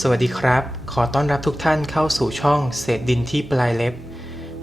สวัสดีครับ ขอต้อนรับทุกท่านเข้าสู่ช่องเศษดินที่ปลายเล็บ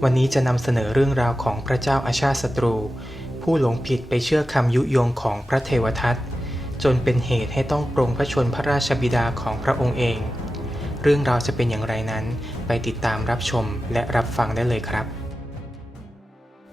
วันนี้จะนำเสนอเรื่องราวของพระเจ้าอาชาติศัตรู ผู้หลงผิดไปเชื่อคำยุยงของพระเทวทัตจนเป็นเหตุให้ต้องปรงพระชนพระราชบิดาของพระองค์เอง เรื่องราวจะเป็นอย่างไรนั้น ไปติดตามรับชมและรับฟังได้เลยครับ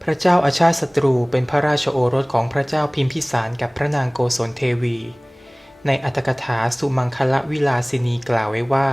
พระเจ้าอาชาติศัตรูเป็นพระราชโอรสของพระเจ้าพิมพิสารกับพระนางโกศลเทวี ในอัตถกถาสุมังคละวิลาสินีกล่าวไว้ว่า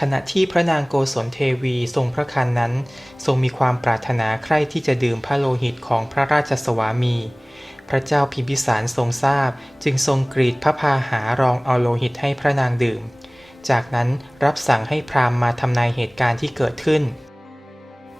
ขณะที่พระนางโกศลเทวีทรงพระคันนั้น ทรงมีความปรารถนาใคร่ที่จะดื่มพระโลหิตของพระราชสวามี พระเจ้าพิมพิสารทรงทราบ จึงทรงกรีดพระพาหารองเอาโลหิตให้พระนางดื่ม จากนั้นรับสั่งให้พราหมณ์มาทำนายเหตุการณ์ที่เกิดขึ้น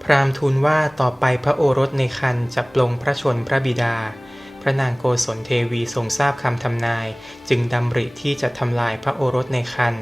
พราหมณ์ทูลว่าต่อไปพระโอรสในคันจะปลงพระชนพระบิดา ระนางโกศลเทวีทรงทราบคำทำนาย จึงดำริที่จะทำลายพระโอรสในคัน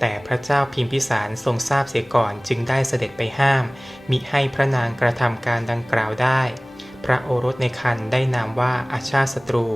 แต่พระเจ้าพิมพิสารทรงทราบเสียก่อนจึงได้เสด็จไปห้าม มิให้พระนางกระทำการดังกล่าวได้ พระโอรสในคันได้นามว่าอาชาติศัตรู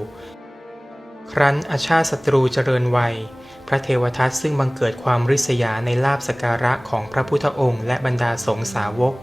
ครั้นอาชาติศัตรูเจริญวัย พระเทวทัตซึ่งบังเกิดความริษยาในลาบสการะของพระพุทธองค์ และบรรดาสงสาวก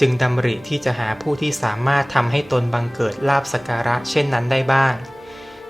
จึงดำริที่จะหาผู้ที่สามารถทำให้ตนบังเกิดลาบสการะเช่นนั้นได้บ้าง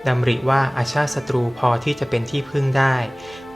ดำริว่าอาชาติศัตรูพอที่จะเป็นที่พึ่งได้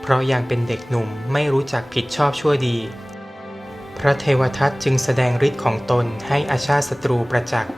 เพราะยังเป็นเด็กหนุ่มไม่รู้จักผิดชอบชั่วดี พระเทวทัตจึงแสดงฤทธิ์ของตนให้อาชาติศัตรูประจักษ์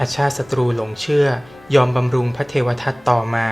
อาชาติศัตรูหลงเชื่อยอมบำรุงพระเทวทัตต่อมา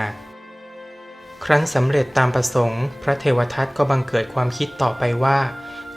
ครั้นสำเร็จตามประสงค์ พระเทวทัตก็บังเกิดความคิดต่อไปว่า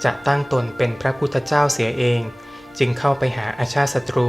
จะตั้งตนเป็นพระพุทธเจ้าเสียเอง จึงเข้าไปหาอาชาติศัตรู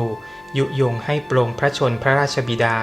ยุยงให้ปรงพระชนพระราชบิดา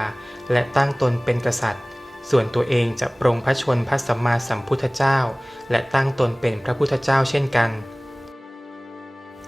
และตั้งตนเป็นกษัตริย์ ส่วนตัวเองจะปรงพระชนพระสัมมาสัมพุทธเจ้า และตั้งตนเป็นพระพุทธเจ้าเช่นกัน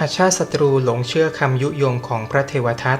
อาชาติศัตรูหลงเชื่อคำยุยงของพระเทวทัต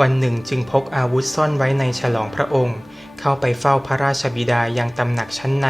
วันหนึ่งจึงพกอาวุธซ่อนไว้ในฉลองพระองค์ เข้าไปเฝ้าพระราชบิดายังตำหนักชั้นใน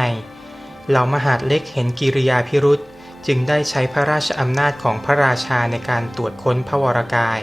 เหล่ามหาดเล็กเห็นกิริยาพิรุษ จึงได้ใช้พระราชอำนาจของพระราชาในการตรวจค้นพระวรกาย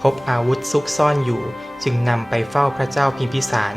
พบอาวุธซุกซ่อนอยู่ จึงนำไปเฝ้าพระเจ้าพิมพิสาร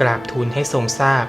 กราบทูลให้ทรงทราบ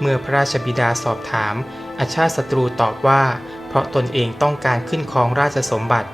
เมื่อพระราชบิดาสอบถาม อาชาติศัตรูตอบว่า เพราะตนเองต้องการขึ้นครองราชสมบัติ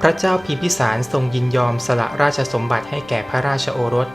พระเจ้าพิมพิสารทรงยินยอมสละราชสมบัติให้แก่พระราชโอรส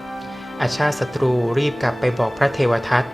อาชาติศัตรูรีบกลับไปบอกพระเทวทัต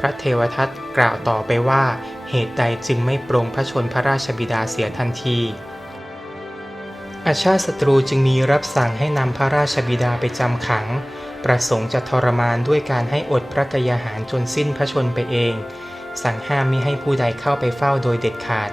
พระเทวทัตกล่าวต่อไปว่า เหตุใดจึงไม่ปรงพระชนพระราชบิดาเสียทันที อาชาติศัตรูจึงมีรับสั่งให้นำพระราชบิดาไปจำขัง ประสงค์จะทรมานด้วยการให้อดพระกยาหารจนสิ้นพระชนไปเอง สั่งห้ามมิให้ผู้ใดเข้าไปเฝ้าโดยเด็ดขาด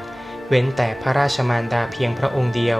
เว้นแต่พระราชมารดาเพียงพระองค์เดียว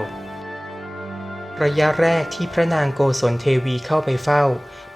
ระยะแรกที่พระนางโกศลเทวีเข้าไปเฝ้า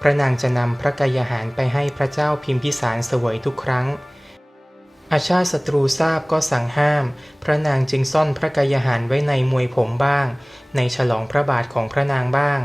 พระนางจะนำพระกายหารไปให้พระเจ้าพิมพิสารเสวยทุกครั้ง อาชาติศัตรูทราบก็สั่งห้าม พระนางจึงซ่อนพระกายหารไว้ในมวยผมบ้าง ในฉลองพระบาทของพระนางบ้าง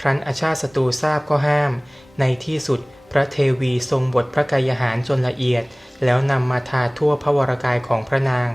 ครั้นอาชาติศัตรูทราบก็ห้าม ในที่สุดพระเทวีทรงบดพระกายหารจนละเอียด แล้วนำมาทาทั่วพระวรกายของพระนาง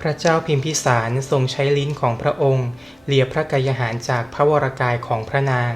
พระเจ้าพิมพิสารทรงใช้ลิ้นของพระองค์เลียพระกายหารจากพระวรากายของพระนาง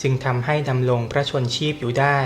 จึงทำให้ดำรงพระชนชีพอยู่ได้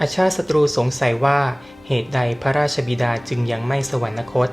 อาชาศัตรูสงสัยว่าเหตุใดพระราชบิดาจึงยังไม่สวรรคต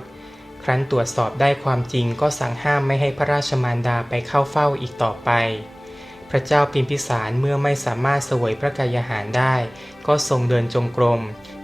ครั้นตรวจสอบได้ความจริงก็สั่งห้ามไม่ให้พระราชมารดาไปเข้าเฝ้าอีกต่อไป พระเจ้าพิมพิสารเมื่อไม่สามารถเสวยพระกายหารได้ ก็ทรงเดินจงกรม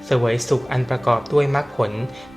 สวยสุขอันประกอบด้วยมรรคผล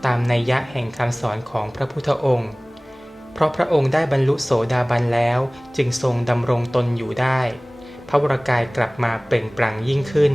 ตามนัยยะแห่งคำสอนของพระพุทธองค์ เพราะพระองค์ได้บรรลุโสดาบันแล้วจึงทรงดำรงตนอยู่ได้ พระวรากายกลับมาเปล่งปลั่งยิ่งขึ้น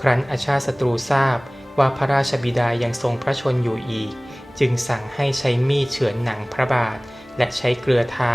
ครั้นอาชาศัตรูทราบว่าพระราชบิดายังทรงพระชนอยู่อีก จึงสั่งให้ใช้มีดเฉือนหนังพระบาท และใช้เกลือทา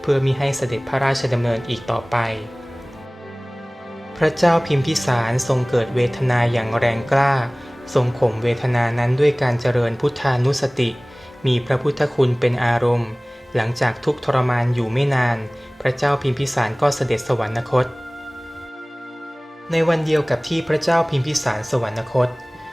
เพื่อมิให้เสด็จพระราชดำเนินอีกต่อไป พระเจ้าพิมพิสารทรงเกิดเวทนาอย่างแรงกล้า ทรงข่มเวทนานั้นด้วยการเจริญพุทธานุสติ มีพระพุทธคุณเป็นอารมณ์ หลังจากทุกทรมานอยู่ไม่นาน พระเจ้าพิมพิสารก็เสด็จสวรรคต ในวันเดียวกับที่พระเจ้าพิมพิสารสวรรคต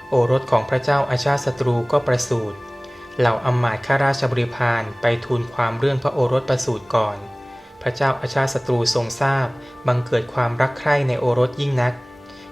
โอรสของพระเจ้าอาชาศัตรูก็ประสูติเหล่าอำมาตย์ข้าราชบริพารไปทูลความเรื่องพระโอรสประสูติก่อน ระเจ้าอาชาติศัตรูทรงทราบ บังเกิดความรักใคร่ในโอรสยิ่งนัก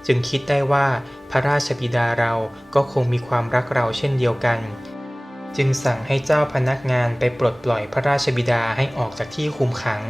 จึงคิดได้ว่าพระราชบิดาเราก็คงมีความรักเราเช่นเดียวกัน จึงสั่งให้เจ้าพนักงานไปปลดปล่อยพระราชบิดาให้ออกจากที่คุมขัง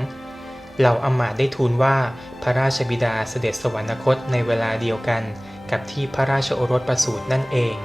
เหล่าอมาตได้ทูลว่าพระราชบิดาเสด็จสวรรคตในเวลาเดียวกัน กับที่พระราชโอรสประสูตินั่นเอง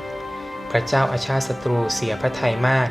พระเจ้าอาชาติศัตรูเสียพระทัยมาก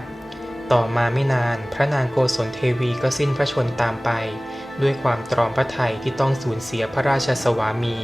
ต่อมาไม่นานพระนางโกศลเทวีก็สิ้นพระชนตามไป ด้วยความตรอมพระทัยที่ต้องสูญเสียพระราชสวามี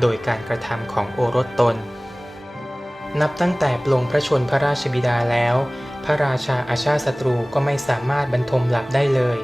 โดยการกระทำของโอรสตน นับตั้งแต่ปลงพระชนพระราชบิดาแล้ว พระราชาอาชาศัตรูก็ไม่สามารถบรรทมหลับได้เลย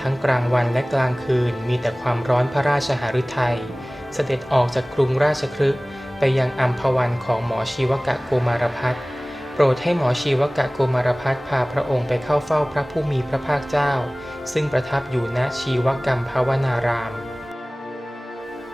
ทั้งกลางวันและกลางคืนมีแต่ความร้อนพระราชหฤทัยเสด็จออกจากกรุงราชคฤห์ไปยังอัมพวันของหมอชีวกะโกมารพัฒน์ โปรดให้หมอชีวกะโกมารพัฒน์พาพระองค์ไปเข้าเฝ้าพระผู้มีพระภาคเจ้า ซึ่งประทับอยู่ณชีวกรรมภาวนาราม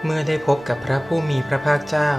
เมื่อได้พบกับพระผู้มีพระภาคเจ้า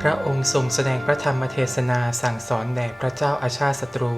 พระองค์ทรงแสดงพระธรรมเทศนาสั่งสอนแด่พระเจ้าอาชาติศัตรู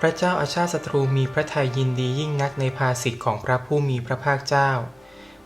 พระเจ้าอาชาติศัตรูมีพระทัยยินดียิ่งนักในภาสิทธิ์ของพระผู้มีพระภาคเจ้า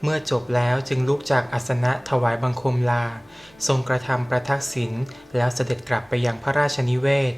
เมื่อจบแล้วจึงลุกจากอาสนะถวายบังคมลา ทรงกระทำประทักษิณแล้วเสด็จกลับไปยังพระราชนิเวศ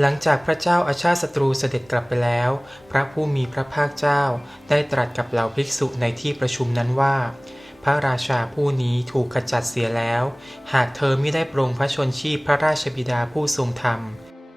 หลังจากพระเจ้าอาชาติศัตรูเสด็จกลับไปแล้ว พระผู้มีพระภาคเจ้าได้ตรัสกับเหล่าภิกษุในที่ประชุมนั้นว่า พระราชาผู้นี้ถูกขจัดเสียแล้ว หากเธอไม่ได้ปรงพระชนชีพพระราชบิดาผู้ทรงธรรม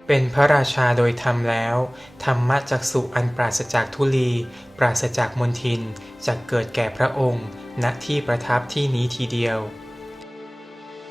เป็นพระราชาโดยธรรมแล้ว ธรรมะจักสุอันปราศจากทุลี ปราศจากมนทินจะเกิดแก่พระองค์ ณที่ประทับที่นี้ทีเดียว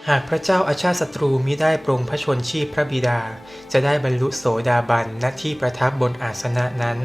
หากพระเจ้าอาชาติศัตรูมิได้ปรงพระชนชีพพระบิดา จะได้บรรลุโสดาบันณที่ประทับบนอาสนะนั้น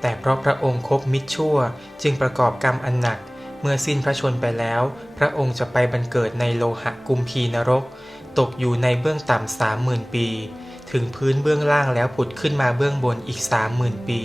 แต่เพราะพระองค์คบมิตรชั่วจึงประกอบกรรมอันหนัก เมื่อสิ้นพระชนไปแล้ว พระองค์จะไปบังเกิดในโลหะกุมพีนรก ตกอยู่ในเบื้องต่ำสามหมื่นปี ถึงพื้นเบื้องล่างแล้วผุดขึ้นมาเบื้องบนอีกสามหมื่นปี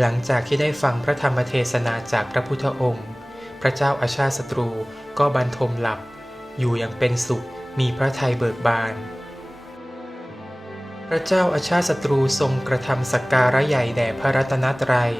หลังจากที่ได้ฟังพระธรรมเทศนาจากพระพุทธองค์ ระเจ้าอาชาติศัตรูก็บรรทมหลับ อยู่อย่างเป็นสุขมีพระทัยเบิกบาน พระเจ้าอาชาติศัตรูทรงกระทำสักการะใหญ่แด่พระรัตนตรัย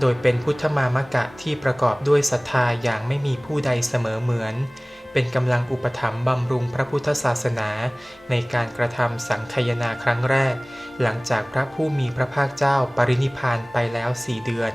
โดยเป็นพุทธมามกะที่ประกอบด้วยศรัทธาอย่างไม่มีผู้ใดเสมอเหมือน เป็นกำลังอุปถัมภ์บำรุงพระพุทธศาสนา ในการกระทำสังคายนาครั้งแรก หลังจากพระผู้มีพระภาคเจ้าปรินิพานไปแล้วสี่เดือน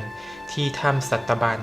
ที่ถ้ำสัตบัน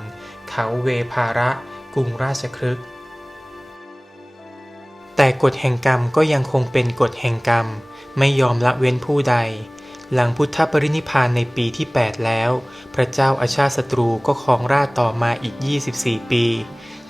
เขาเวภาระ กรุงราชครึกแต่กฎแห่งกรรมก็ยังคงเป็นกฎแห่งกรรม ไม่ยอมละเว้นผู้ใด หลังพุทธปรินิพานในปีที่ 8 แล้ว พระเจ้าอาชาติศัตรูก็ครองราชต่อมาอีก 24 ปี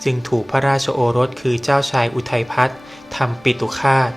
จึงถูกพระราชโอรสคือเจ้าชายอุทัยพัฒน์ทำปิตุคาต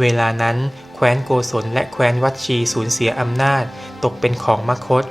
เวลานั้นแคว้นโกศลและแคว้นวัดชีสูญเสียอำนาจ ตกเป็นของมคต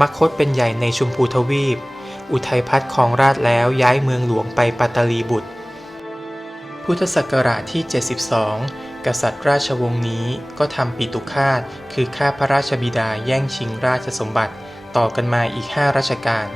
มคตเป็นใหญ่ในชุมพูทวีป อุทัยพัฒน์ครองราชแล้วย้ายเมืองหลวงไปปัตตลีบุตร พุทธศักราชที่ 72 กษัตริย์ราชวงศ์นี้ก็ทำปิตุคาต คือฆ่าพระราชบิดาแย่งชิงราชสมบัติ ต่อกันมาอีก 5 ราชการ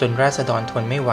จนราษฎรทนไม่ไหว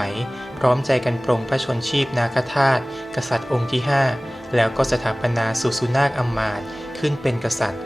พร้อมใจกันปรงพระชนชีพนาคธาตุกษัตริย์องค์ที่ 5 แล้วก็สถาปนาสุสุนาคอำมาตขึ้นเป็นกษัตริย์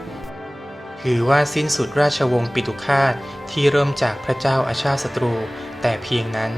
ถือว่าสิ้นสุดราชวงศ์ปิตุคาตที่เริ่มจากพระเจ้าอาชาศัตรูแต่เพียงนั้น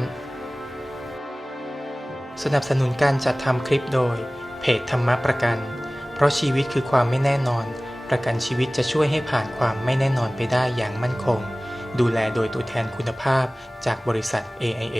สนับสนุนการจัดทำคลิปโดย เพจธรรมะประกัน เพราะชีวิตคือความไม่แน่นอน ประกันชีวิตจะช่วยให้ผ่านความไม่แน่นอนไปได้อย่างมั่นคง ดูแลโดยตัวแทนคุณภาพจากบริษัท AIA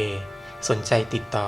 สนใจติดต่อ